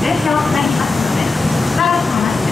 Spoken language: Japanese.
電車をつなますので、しばらくお待ち